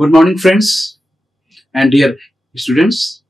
Good morning, friends and dear students.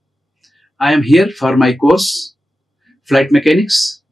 I am here for my course, Flight Mechanics.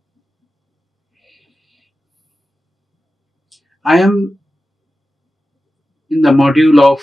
I am in the module of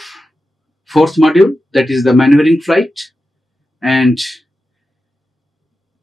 fourth module, that is the maneuvering flight. And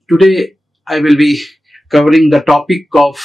today I will be covering the topic of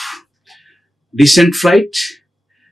descent flight.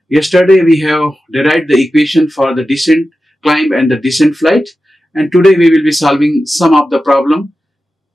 Yesterday we have derived the equation for the descent climb and the descent flight and today we will be solving some of the problem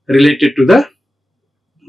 related to the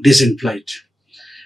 descent flight.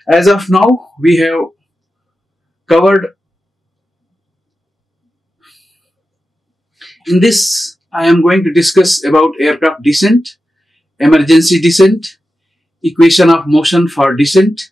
As of now we have covered in this I am going to discuss about aircraft descent, emergency descent, equation of motion for descent,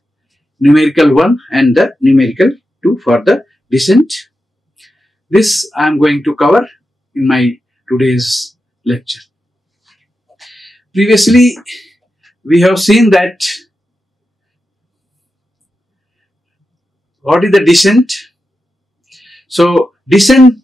numerical 1 and the numerical 2 for the descent. This I am going to cover in my today's lecture. Previously, we have seen that what is the descent? So, descent,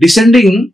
descending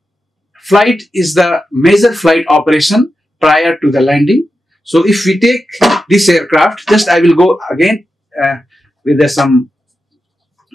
flight is the major flight operation prior to the landing. So, if we take this aircraft, just I will go again uh, with some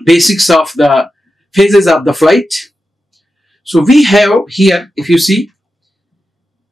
basics of the phases of the flight. So we have here, if you see,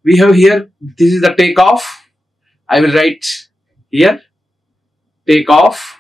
we have here, this is the takeoff. I will write here, takeoff.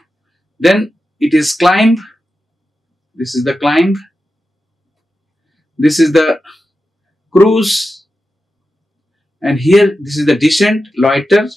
Then it is climb. This is the climb. This is the cruise. And here, this is the descent, loiter.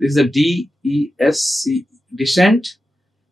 This is the D-E-S-C, descent.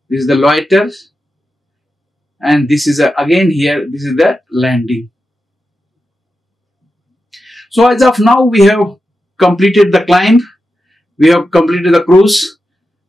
This is the loiter. And this is a, again here, this is the landing. So as of now, we have completed the climb, we have completed the cruise,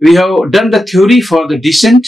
we have done the theory for the descent.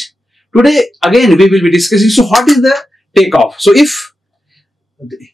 Today, again, we will be discussing, so what is the takeoff? So if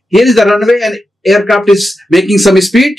here is the runway and aircraft is making some speed,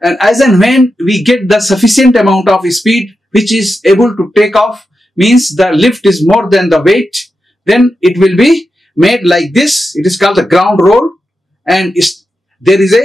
and as and when we get the sufficient amount of speed which is able to take off, means the lift is more than the weight, then it will be made like this. It is called the ground roll and there is a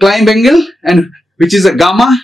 climb angle and which is a gamma.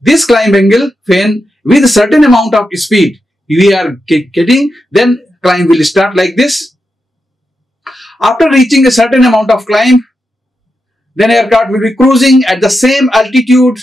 This climb angle when with a certain amount of speed we are getting then climb will start like this. After reaching a certain amount of climb then aircraft will be cruising at the same altitude.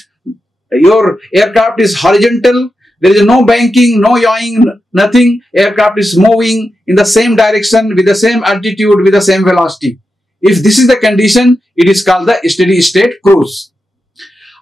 Your aircraft is horizontal. There is no banking, no yawing, nothing. Aircraft is moving in the same direction with the same altitude, with the same velocity. If this is the condition, it is called the steady state cruise.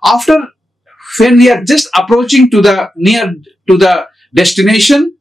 After when we are just approaching to the near to the destination,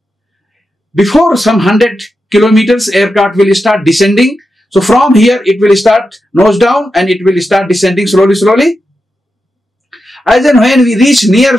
before some 100 kilometers, aircraft will start descending. So from here, it will start nose down and it will start descending slowly, slowly. As and when we reach near,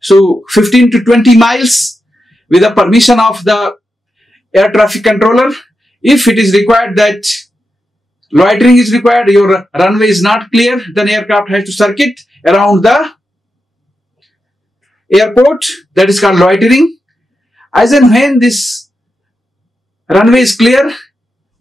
so 15 to 20 miles with the permission of the air traffic controller, if it is required that Loitering is required. Your runway is not clear. Then aircraft has to circuit around the airport. That is called loitering. As and when this runway is clear,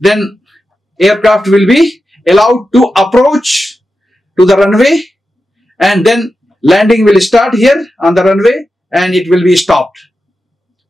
then aircraft will be allowed to approach to the runway and then landing will start here on the runway and it will be stopped.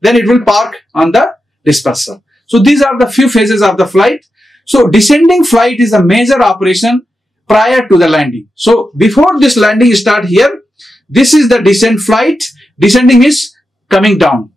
Then it will park on the dispersal. So these are the few phases of the flight. So descending flight is a major operation prior to the landing. So before this landing start here, this is the descent flight. Descending is coming down.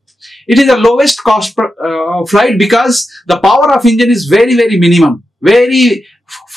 It is the lowest cost per, uh, flight because the power of engine is very, very minimum. Very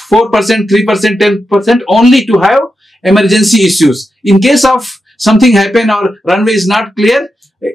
4%, 3%, 10% only to have emergency issues. In case of something happen or runway is not clear,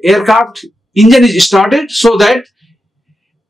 aircraft engine is started so that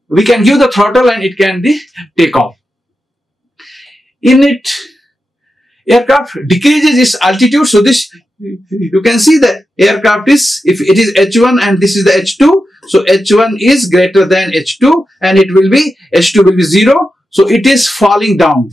we can give the throttle and it can be take off. In it, aircraft decreases its altitude. So this, you can see the aircraft is, if it is H1 and this is the H2, so H1 is greater than H2 and it will be, H2 will be 0. So it is falling down.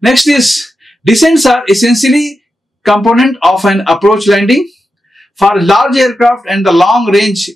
Next is, descents are essentially component of an approach landing. For large aircraft and the long range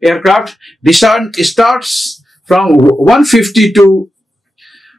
aircraft descent starts from 150 to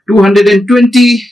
220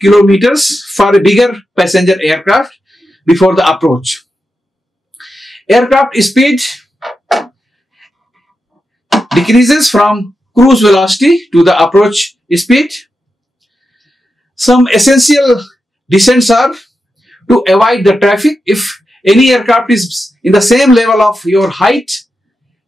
kilometers for a bigger passenger aircraft before the approach. Aircraft speed decreases from cruise velocity to the approach speed. Some essential descents are to avoid the traffic. If any aircraft is in the same level of your height,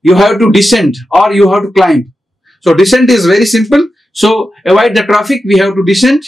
you have to descend or you have to climb. So descent is very simple. So avoid the traffic, we have to descend.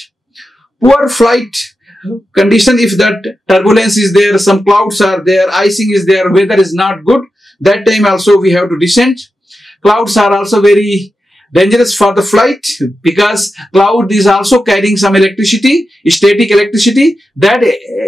Poor flight condition, if that turbulence is there, some clouds are there, icing is there, weather is not good, that time also we have to descend. Clouds are also very dangerous for the flight because cloud is also carrying some electricity, static electricity. That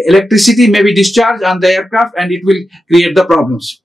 electricity may be discharged on the aircraft and it will create the problems.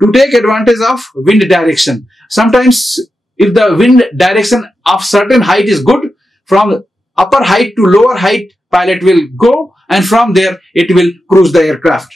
To take advantage of wind direction. Sometimes if the wind direction of certain height is good, from upper height to lower height, pilot will go and from there it will cruise the aircraft.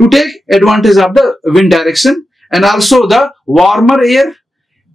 To take advantage of the wind direction and also the warmer air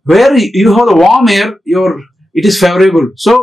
where you have the warm air, your it is favorable. So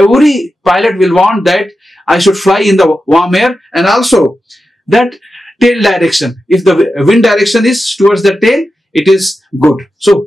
every pilot will want that I should fly in the warm air and also that tail direction. If the wind direction is towards the tail, it is good. So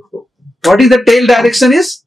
what is the tail direction is?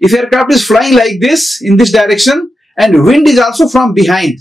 If aircraft is flying like this in this direction and wind is also from behind,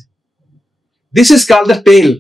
this is called the tail,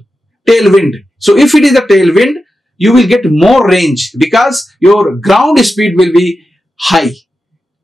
tailwind. So if it is the tailwind, you will get more range because your ground speed will be high.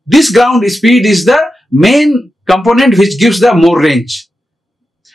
This ground speed is the main component which gives the more range.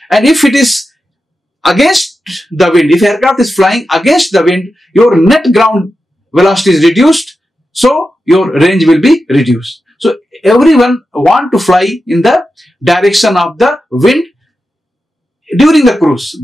And if it is against the wind, if aircraft is flying against the wind, your net ground velocity is reduced. So your range will be reduced. So everyone want to fly in the direction of the wind during the cruise.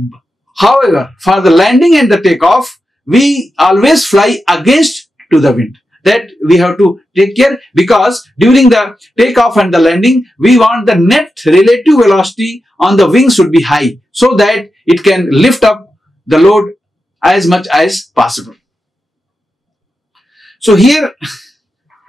However, for the landing and the takeoff, we always fly against to the wind that we have to take care because during the takeoff and the landing, we want the net relative velocity on the wing should be high so that it can lift up the load as much as possible. So here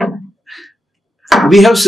we have,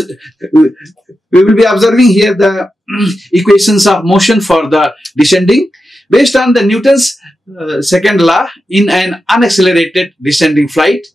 we will be observing here the equations of motion for the descending based on the Newton's uh, second law in an unaccelerated descending flight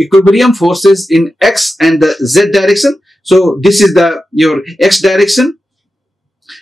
equilibrium forces in x and the z direction. So this is the your x direction.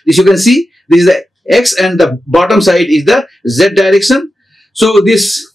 This you can see this is the x and the bottom side is the z direction. So this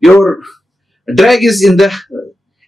your drag is in the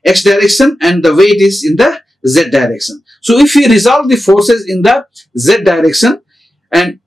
x direction and the weight is in the z direction. So if we resolve the forces in the z direction and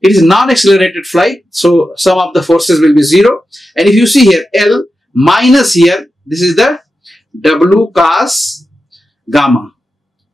it is non-accelerated flight, so some of the forces will be zero. And if you see here, L minus here, this is the W cos gamma.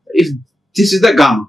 If this is the gamma.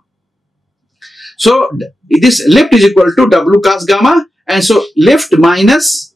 So this lift is equal to W cos gamma and so lift minus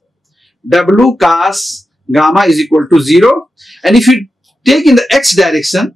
W cos gamma is equal to 0 and if you take in the x direction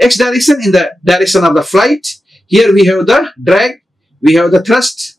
x direction in the direction of the flight here we have the drag we have the thrust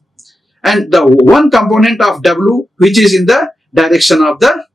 and the one component of W which is in the direction of the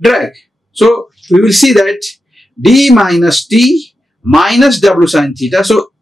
drag. So we will see that D minus T minus W sine theta. So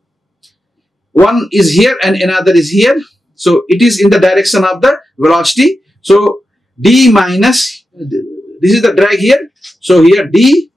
one is here and another is here. So it is in the direction of the velocity. So D minus, this is the drag here. So here D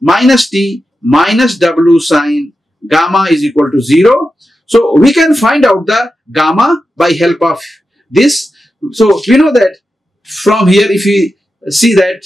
minus T minus W sine gamma is equal to 0. So we can find out the gamma by help of this. So we know that from here if we see that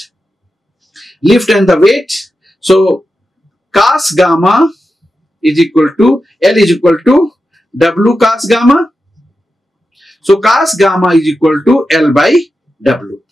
lift and the weight. So cos gamma is equal to L is equal to W cos gamma. So cos gamma is equal to L by W.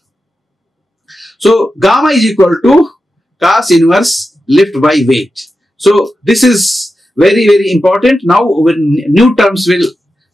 So gamma is equal to cos inverse lift by weight. So this is very, very important. Now, when new terms will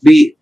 be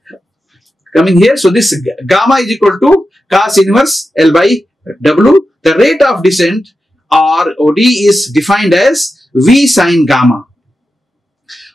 coming here. So, this gamma is equal to cos inverse L by W. The rate of descent or ROD is defined as V sine gamma.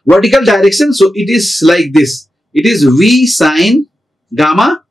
Vertical direction, so it is like this. It is V sine gamma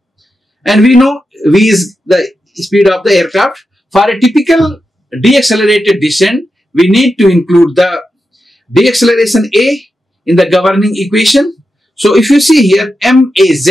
and we know V is the speed of the aircraft. For a typical deaccelerated descent, we need to include the deceleration A in the governing equation. So if you see here MAZ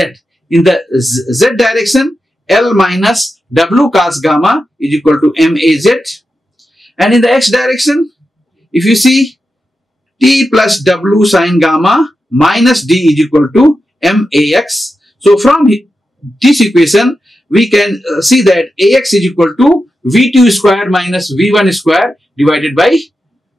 in the Z direction L minus W cos gamma is equal to MAZ and in the X direction if you see T plus W sine gamma minus D is equal to MAX. So from this equation we can uh, see that AX is equal to V2 square minus V1 square divided by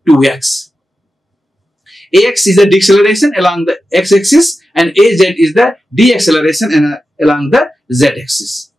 2x. AX is the deceleration along the x-axis and AZ is the deceleration along the z-axis.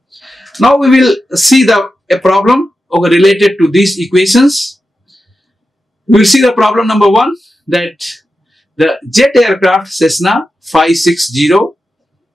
Now we will see the a problem related to these equations. We will see the problem number one that the jet aircraft Cessna 560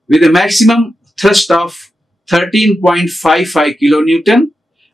with a maximum thrust of 13.55 kilonewton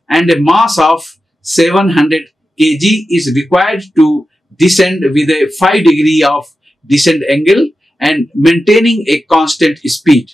and a mass of 700 kg is required to descend with a 5 degree of descent angle and maintaining a constant speed.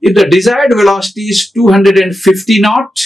If the desired velocity is 250 knot,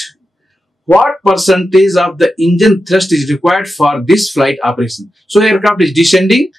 what percentage of the engine thrust is required for this flight operation? So aircraft is descending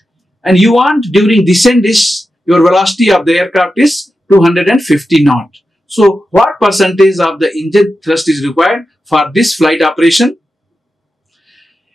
and you want during descent is your velocity of the aircraft is 250 knot. So what percentage of the engine thrust is required for this flight operation?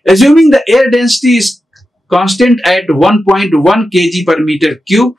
Assuming the air density is constant at 1.1 kg per meter cube,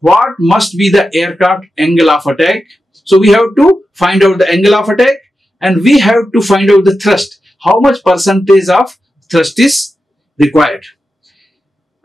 what must be the aircraft angle of attack? So we have to find out the angle of attack and we have to find out the thrust. How much percentage of thrust is required?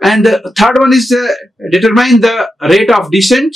And the third one is uh, determine the rate of descent.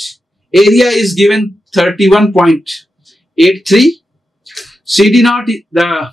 Area is given 31.83. CD naught, the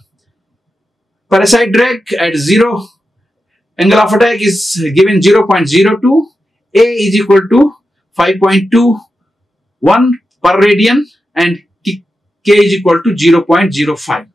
parasite drag at 0. Angle of attack is given 0.02. A is equal to 5.21 per radian and K is equal to 0.05.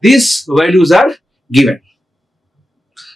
These values are given.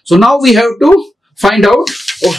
So now we have to find out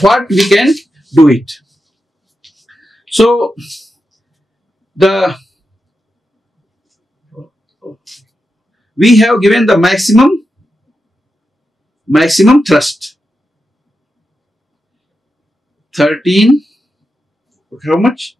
what we can do it. So the we have given the maximum maximum thrust. 13 how much?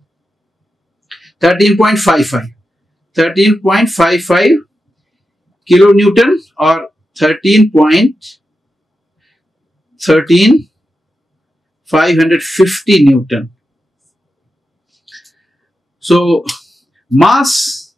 13.55 13.55 kilonewton or 13 point 13 550 newton. So mass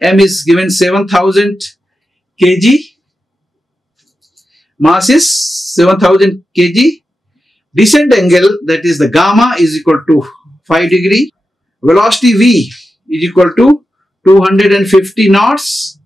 m is given 7000 kg mass is 7000 kg. Descent angle that is the gamma is equal to 5 degree. Velocity v is equal to 250 knots.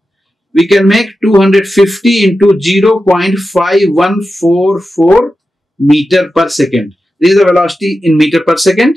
We can make 250 into 0.5144 meter per second. This is the velocity in meter per second.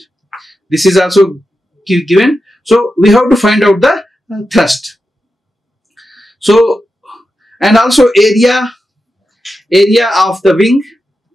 This is also given. So we have to find out the thrust. So and also area area of the wing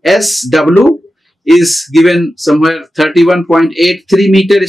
SW is given somewhere 31.83 meter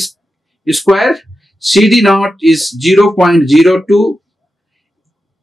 square. CD naught is 0.02.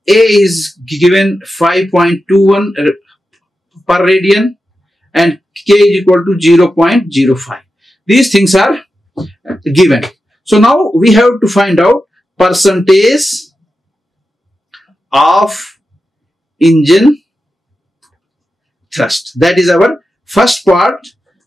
A is given 5.21 per radian and K is equal to 0.05. These things are uh, given. So now we have to find out percentage of engine thrust. That is our first part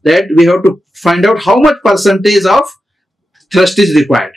that we have to find out how much percentage of thrust is required.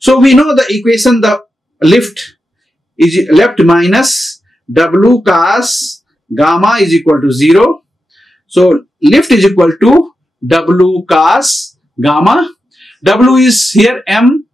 So we know the equation the lift is left minus W cos gamma is equal to 0. So lift is equal to W cos gamma. W is here M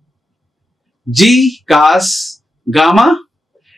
G cos gamma.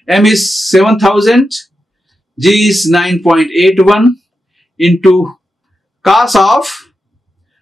M is 7000. G is 9.81 into cos of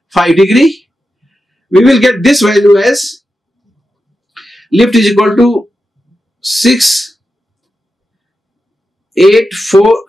5 degree. We will get this value as lift is equal to 6 8 4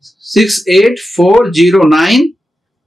68409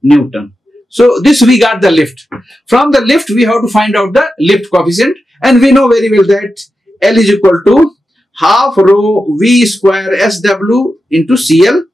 newton. So this we got the lift. From the lift we have to find out the lift coefficient. And we know very well that L is equal to half rho V square SW into CL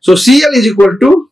so CL is equal to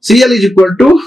CL is equal to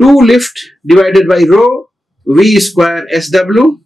2 lift divided by rho V square SW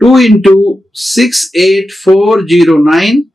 2 into 68409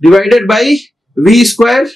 divided by V square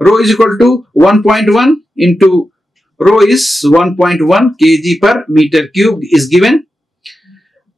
rho is equal to 1.1 into rho is 1.1 kg per meter cube is given.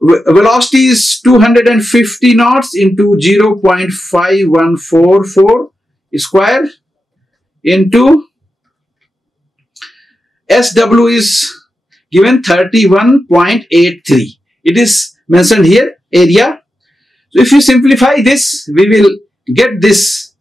Velocity is 250 knots into 0.5144 square into SW is given 31.83. It is mentioned here area. So if you simplify this, we will get this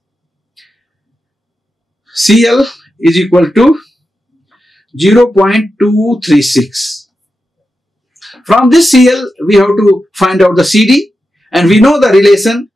CL is equal to 0.236. From this CL, we have to find out the CD and we know the relation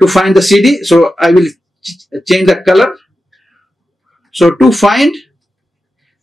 to find the CD. So I will change the color. So to find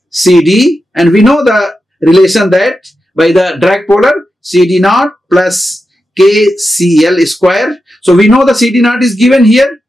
CD and we know the relation that by the drag polar CD naught plus KCL square. So we know the CD naught is given here.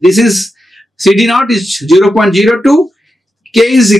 This is CD naught is 0.02. K is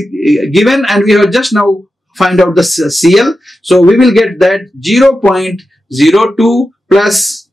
given and we have just now find out the CL. So we will get that 0.02 plus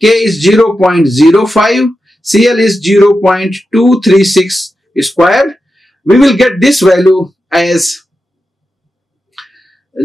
K is 0.05. CL is 0.236 square we will get this value as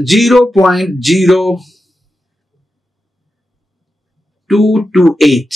0 0.0228.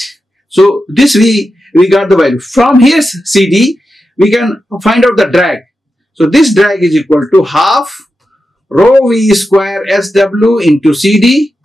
So this we, we got the value. From here CD, we can find out the drag. So this drag is equal to half rho V square SW into CD.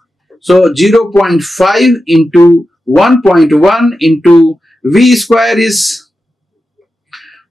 So 0 0.5 into 1.1 into V square is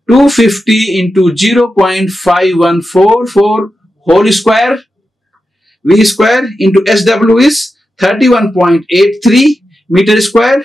250 into 0.5144 whole square V square into SW is 31.83 meter square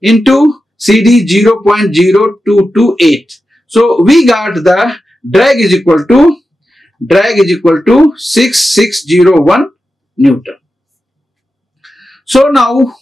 into CD 0.0228. So we got the drag is equal to drag is equal to 6601 Newton. So now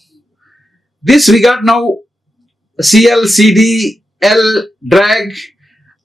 this we got now CL, CD, L, drag,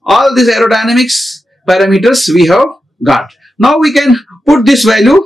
all these aerodynamics parameters we have got. Now we can put this value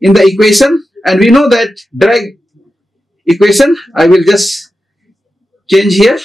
in the equation and we know that drag equation, I will just change here.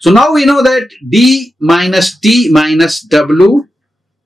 So now we know that d minus t minus w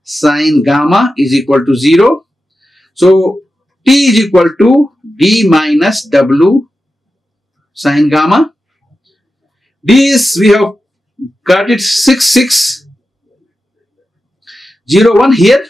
sine gamma is equal to 0. So t is equal to d minus w sine gamma these we have got it 6601 here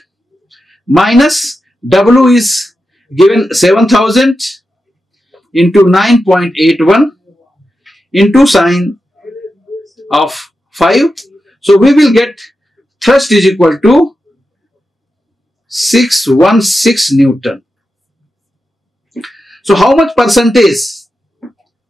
minus W is given 7000 into 9.81 into sine of 5. So we will get thrust is equal to 616 Newton. So how much percentage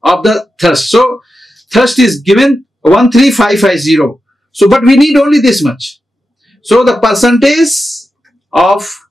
of the thrust? So thrust is given 13550. So, but we need only this much. So, the percentage of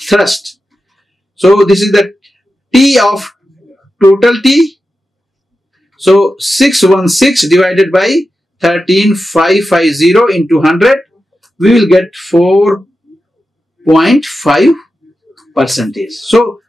thrust. So, this is the T of total T. So, 616 divided by 13550 into 100, we will get 4.5 percentage. So,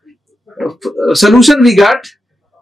uh, solution we got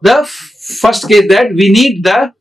the first case that we need the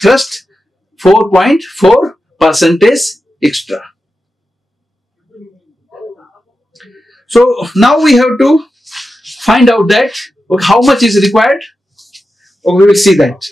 thrust 4.4 percentage extra. So now we have to find out that okay, how much is required. Okay, we will see that.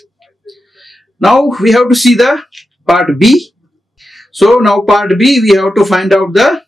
Now we have to see the part B. So now part B we have to find out the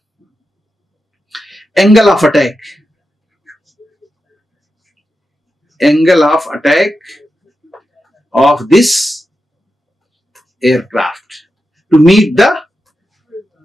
angle of attack. Angle of attack of this aircraft to meet the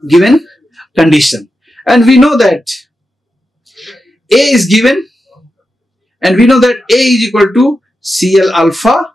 given condition. And we know that A is given and we know that A is equal to CL alpha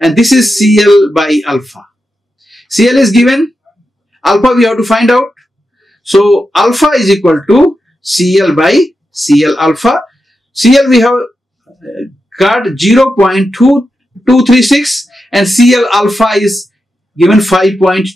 and this is CL by alpha. CL is given, alpha we have to find out. So alpha is equal to CL by CL alpha. CL we have uh, got 0.2 236 and CL alpha is given 5.2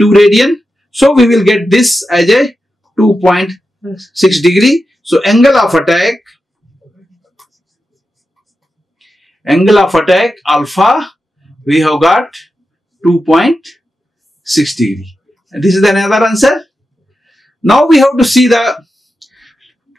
radian. So we will get this as a 2.6 degree. So angle of attack, angle of attack alpha, we have got 2.6 degree. This is another answer. Now we have to see the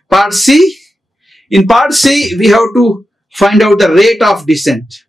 part C. In part C, we have to find out the rate of descent.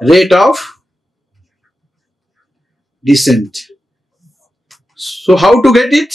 Rate of descent. So how to get it?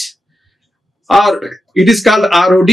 Or it is called ROD.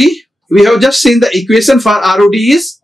We have just seen the equation for ROD is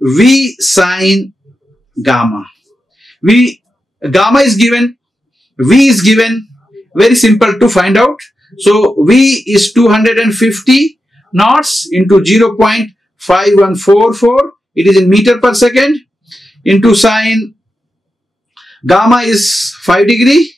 V sine gamma. V gamma is given, V is given, very simple to find out. So V is 250 knots into 0.5144. It is in meter per second into sine gamma is 5 degree.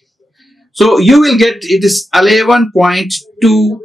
So you will get it is 11.2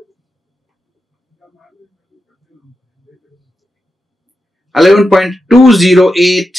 11.208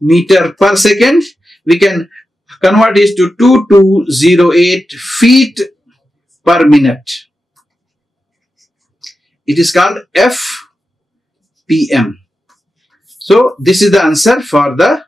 meter per second. We can convert this to 2208 feet per minute. It is called FPM. So this is the answer for the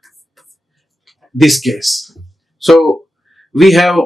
this case. So we have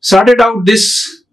sorted out this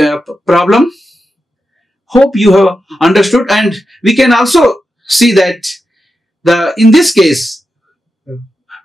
uh, problem. Hope you have understood and we can also see that the in this case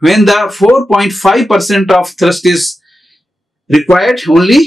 when the 4.5% of thrust is required only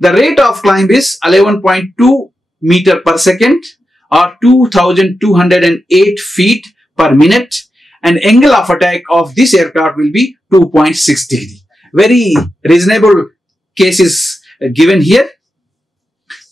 the rate of climb is 11.2 meter per second or 2208 feet per minute and angle of attack of this aircraft will be 2.6 degree. Very reasonable cases given here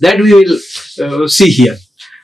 that we will uh, see here.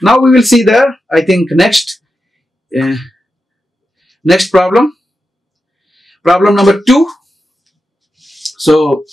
Now we will see the, I think next, uh, next problem. Problem number two. So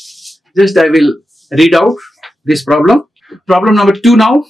just I will read out this problem. Problem number two now.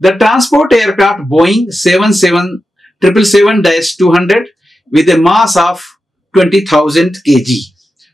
The transport aircraft Boeing 777-200 with a mass of 20,000 kg.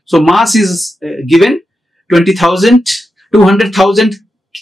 So mass is uh, given 20,000, 200,000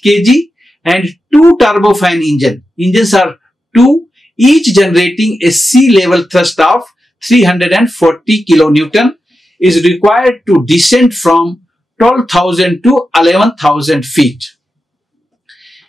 kg and two turbofan engine. Engines are two, each generating a sea level thrust of 340 kilonewton is required to descend from 12,000 to 11,000 feet.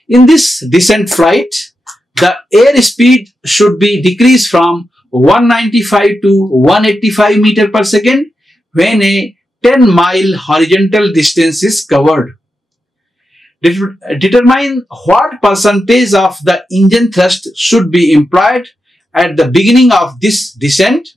In this descent flight, the air speed should be decreased from 195 to 185 meter per second when a 10 mile horizontal distance is covered. Determine what percentage of the engine thrust should be employed at the beginning of this descent.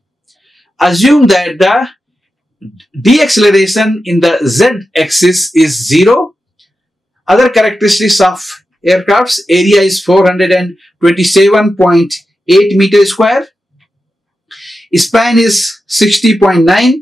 Assume that the deceleration in the z-axis is zero. Other characteristics of aircraft's area is 427.8 meter square. Span is 60.9.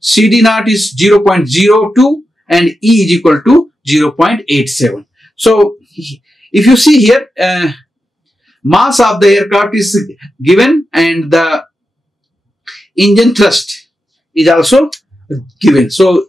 CD naught is 0.02 and E is equal to 0.87. So, if you see here, uh, mass of the aircraft is given and the engine thrust is also given. So,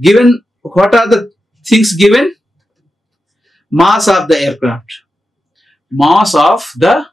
given what are the things given? mass of the aircraft. Mass of the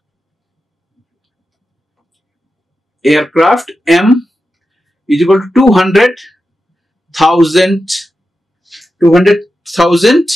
aircraft M is equal to 200,000 200,000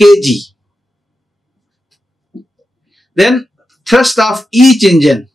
kg. Then thrust of each engine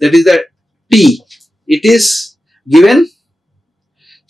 that is the T. It is given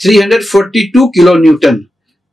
342 kilonewton.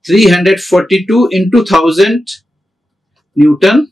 342 into 1000 Newton.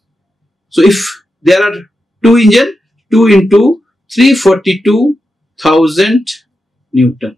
So if there are two engine, 2 into 342,000 Newton.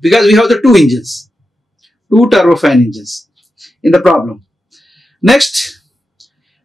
Because we have the two engines, two turbofan engines in the problem. Next,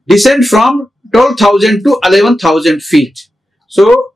descend from 12,000 to 11,000 feet. So,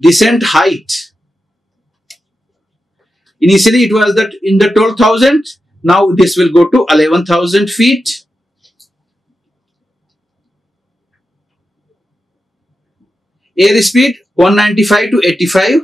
descent height Initially it was that in the 12,000. Now this will go to 11,000 feet. air speed 195 to 85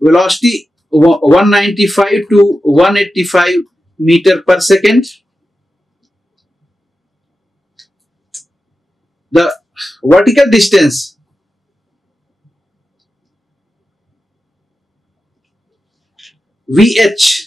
velocity 195 to 185 meter per second the vertical distance. VH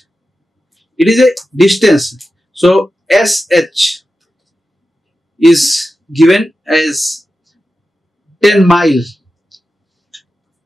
it is a distance. So SH is given as 10 mile.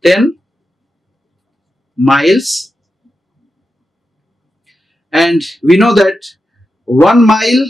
10 miles. And we know that 1 mile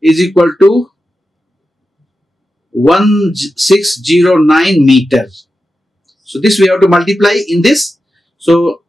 is equal to 1609 meter. So this we have to multiply in this. So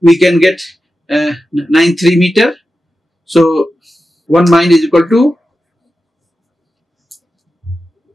we can get uh, 93 meter. So 1 mile is equal to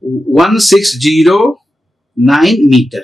1609 meter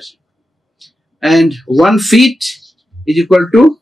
and 1 feet is equal to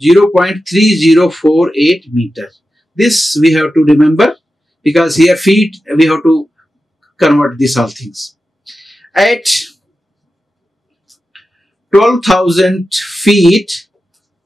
0.3048 meter. This we have to remember because here feet we have to convert these all things. At 12,000 feet,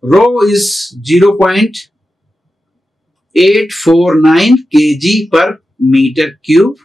rho is 0.849 kg per meter cube.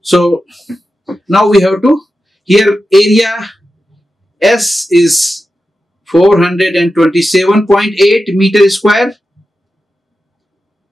So now we have to, here area S is 427.8 meter square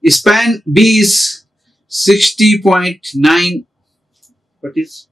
Span B is 60.9. What is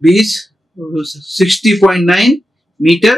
B is 60.9 meter.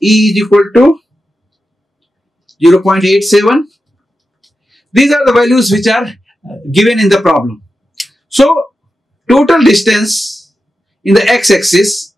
E is equal to 0.87. These are the values which are uh, given in the problem. So, total distance in the x-axis.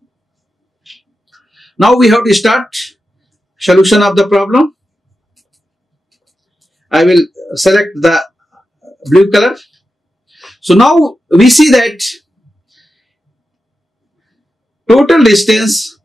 Now we have to start solution of the problem. I will select the blue color. So now we see that total distance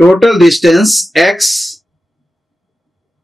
total distance x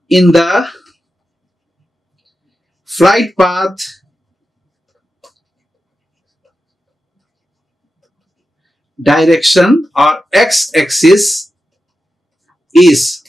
in the flight path direction or x-axis is.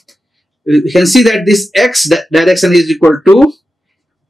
We can see that this x direction is equal to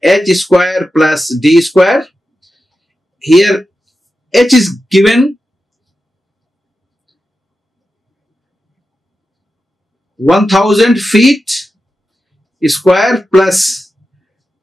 h square plus d square. Here h is given 1000 feet square plus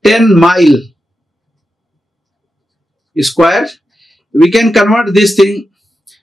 10 mile square. We can convert this thing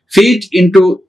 feet into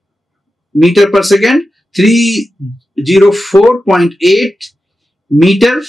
meter per second 304.8 meter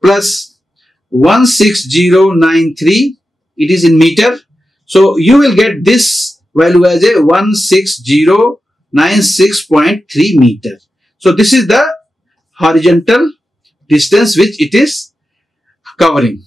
plus 16093 it is in meter. So you will get this value as a 16096.3 meter. So this is the horizontal distance which it is covering.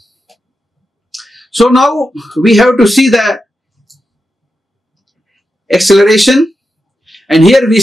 So now we have to see the acceleration. And here we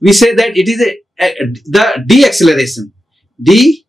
we say that it is a, a the deceleration d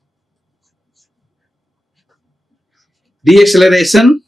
deceleration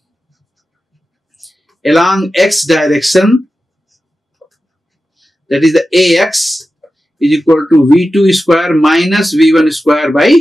along x direction that is the ax is equal to v2 square minus v1 square by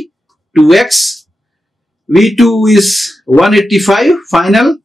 2x v2 is 185 final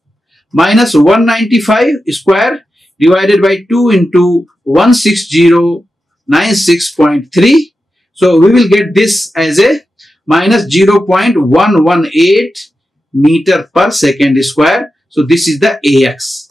minus 195 square divided by 2 into 16096.3. So we will get this as a minus 0.118 meter per second square. So this is the AX.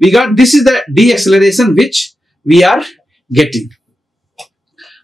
We got this is the deceleration which we are getting.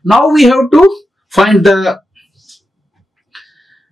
Now we have to find the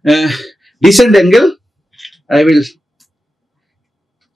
uh, descent angle. I will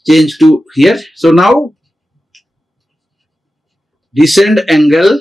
change to here. So now descent angle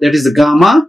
that is gamma.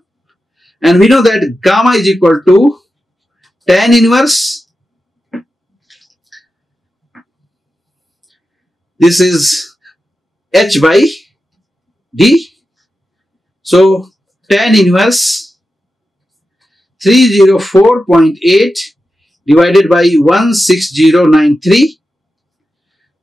And we know that gamma is equal to tan inverse. This is h by d. So tan inverse 304.8 divided by 16093.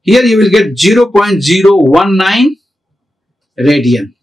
Here you will get 0.019 radian.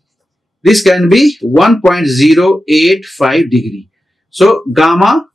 This can be 1.085 degree. So gamma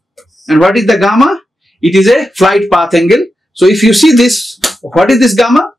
and what is the gamma? It is a flight path angle. So if you see this, what is this gamma?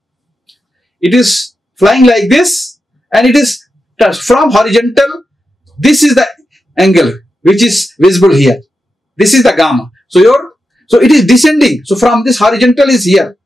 It is flying like this and it is from horizontal. This is the angle which is visible here. This is the gamma. So your so it is descending. So from this horizontal is here.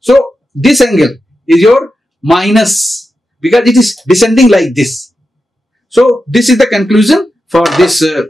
So this angle is your minus because it is descending like this. So this is the conclusion for this uh,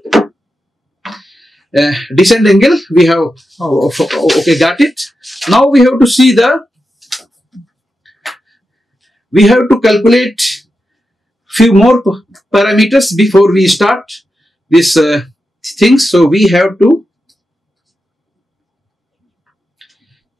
uh, descent angle. We have oh, okay got it. Now we have to see the we have to calculate few more parameters before we start this uh, things. So we have to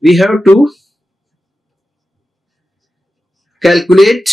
we have to calculate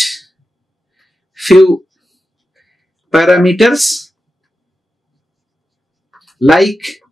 few parameters like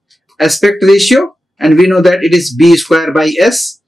aspect ratio and we know that it is b square by s.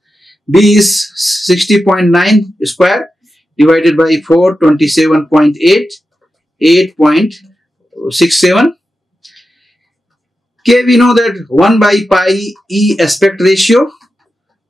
B is 60.9 square divided by 4 27.8 8.67 k we know that 1 by pi e aspect ratio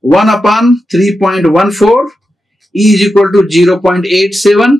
1 upon 3.14 e is equal to 0.87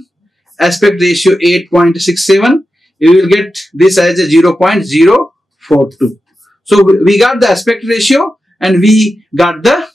aspect ratio 8.67 you will get this as a 0.042 so we got the aspect ratio and we got the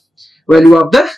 value of the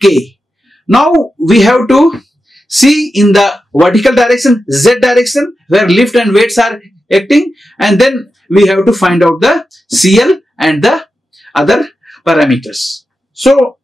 k. Now we have to see in the vertical direction z direction where lift and weights are acting and then we have to find out the cl and the other parameters. So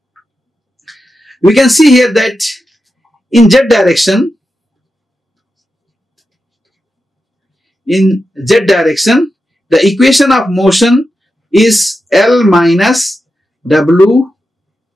we can see here that in z direction in z direction the equation of motion is L minus W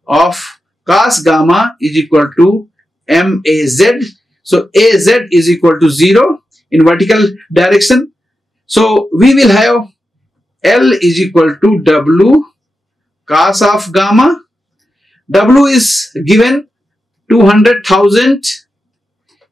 of cos gamma is equal to MAZ. So AZ is equal to 0 in vertical direction. So we will have L is equal to W cos of gamma. W is given 200,000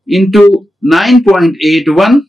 into 9.81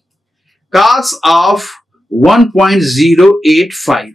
cos of 1.085.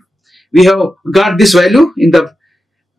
We have got this value in the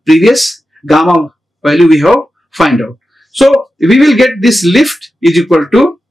previous gamma value we have find out. So we will get this lift is equal to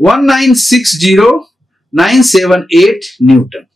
1960978 Newton.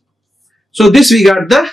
So this we got the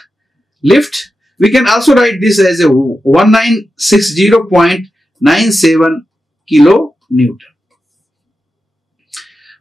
lift. We can also write this as a 1960.97 kilo Newton.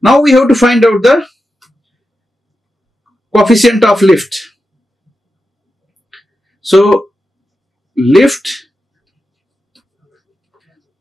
Now we have to find out the coefficient of lift. So lift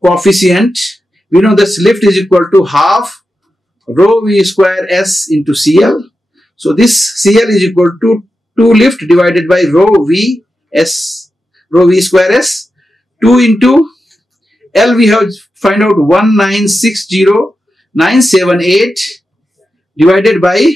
coefficient, we know this lift is equal to half rho v square s into CL. So this CL is equal to 2 lift divided by rho v s, rho v square s. 2 into L we have find out 1960978 divided by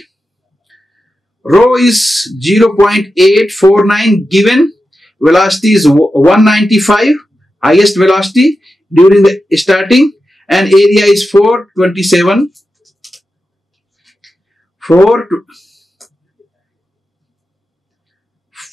rho is 0.849 given velocity is 195 highest velocity during the starting and area is 427 4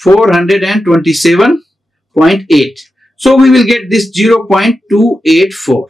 427.8 so we will get this 0.284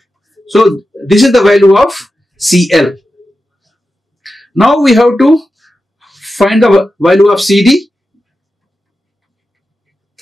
so this is the value of CL now we have to find the value of CD.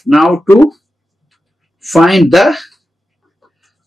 Now to find the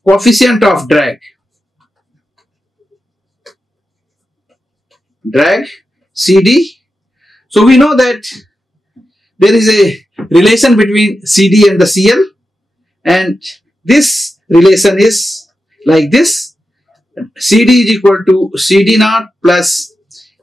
coefficient of drag. Drag CD. So we know that there is a relation between CD and the CL and this relation is like this. CD is equal to CD naught plus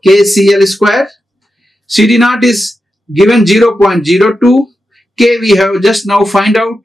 KCL square CD naught is given 0.02. K we have just now find out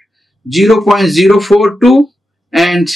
0.042 and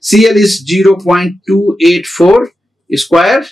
CL is 0.284 square.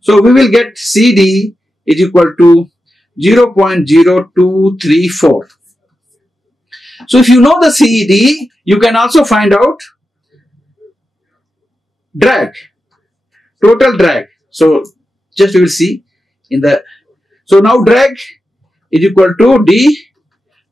So we will get CD is equal to 0.0234. So if you know the CD, you can also find out drag, total drag. So just you will see in the, so now drag is equal to D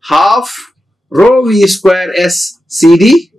half rho V square S CD.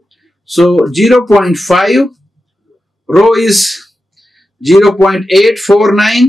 So 0.5 rho is 0.849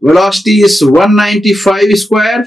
velocity is 195 square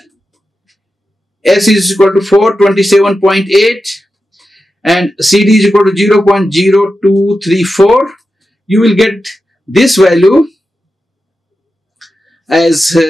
s is equal to 427.8 and cd is equal to 0.0234 you will get this value as uh,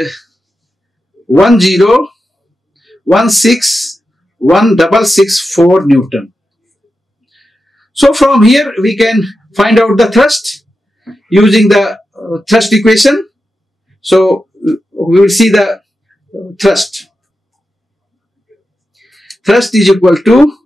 1016164 newton so from here we can find out the thrust using the uh, thrust equation. So we will see the thrust. Thrust is equal to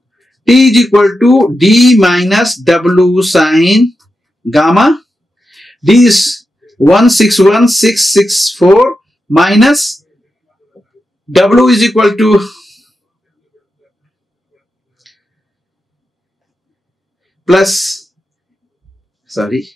T is equal to D minus W sine gamma. D is 161664 minus W is equal to plus sorry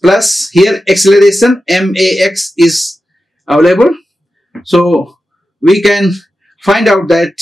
plus here acceleration max is available so we can find out that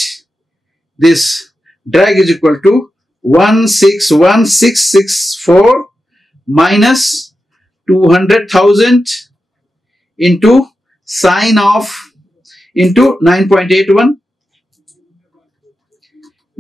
this drag is equal to 161664 minus 200,000 into sine of into 9.81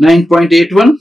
9.81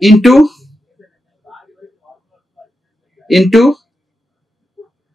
into into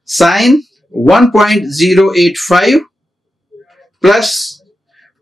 sine 1.085 plus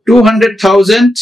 200,000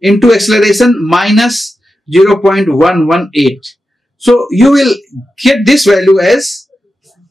into acceleration minus 0.118. So you will get this value as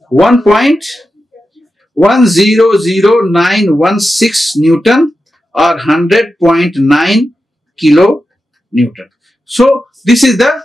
1.100916 Newton or 100.9 kilo Newton. So this is the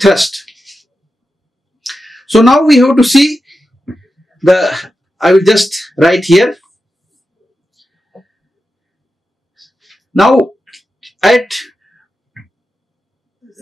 thrust. So now we have to see the, I will just write here. Now at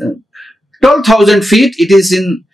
uh, 12,000 feet, it is in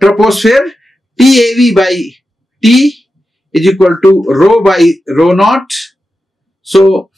troposphere, TAV by T is equal to rho by rho naught. So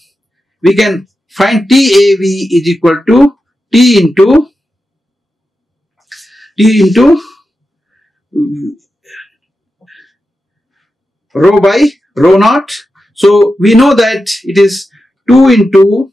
we can find TAV is equal to T into T into rho by rho naught. So we know that it is 2 into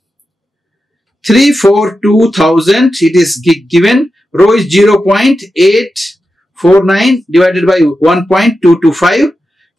3 4 2000 it is given. Rho is 0 0.849 divided by 1.225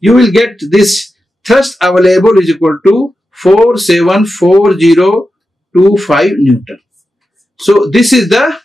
you will get this thrust available is equal to 474025 newton. So this is the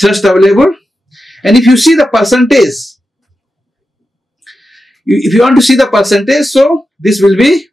thrust available. And if you see the percentage, if you want to see the percentage, so this will be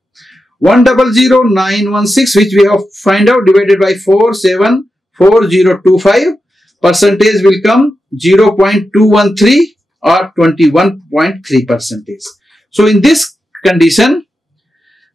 100916 which we have find out divided by 474025 percentage will come 0.213 or 21.3 percentage. So in this condition,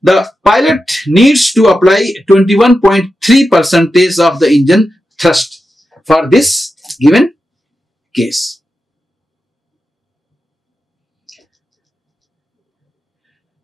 the pilot needs to apply 21.3 percentage of the engine thrust for this given case.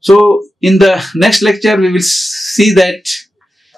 So in the next lecture, we will see that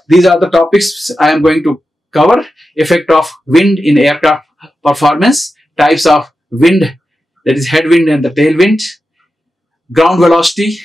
these are the topics I am going to cover. Effect of wind in aircraft performance, types of wind, that is headwind and the tailwind, ground velocity,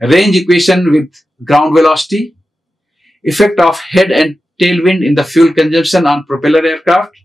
range equation with ground velocity, effect of head and tailwind in the fuel consumption on propeller aircraft,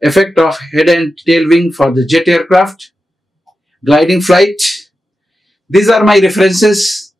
effect of head and tail wind for the jet aircraft, gliding flight. These are my references.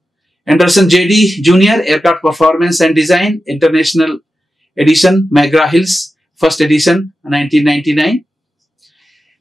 Anderson JD Jr. Aircraft Performance and Design, International Edition, McGraw-Hill's, first edition, 1999.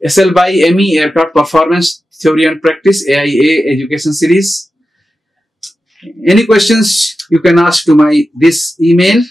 Eshelby ME Aircraft Performance Theory and Practice, AIA Education Series. Any questions you can ask to my this email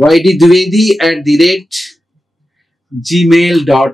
ydvedi at the rate gmail.com.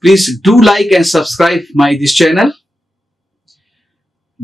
Please do like and subscribe my this channel.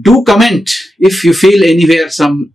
Do comment if you feel anywhere some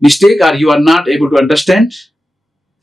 mistake or you are not able to understand.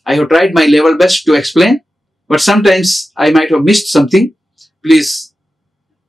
I have tried my level best to explain, but sometimes I might have missed something. Please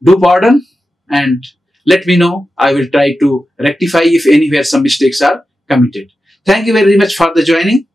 do pardon and let me know. I will try to rectify if anywhere some mistakes are committed. Thank you very much for the joining.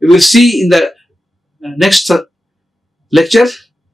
We will see in the next lecture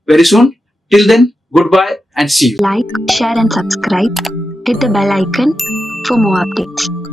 very soon. Till then, goodbye and see you. Like, share and subscribe. Hit the bell icon for more updates.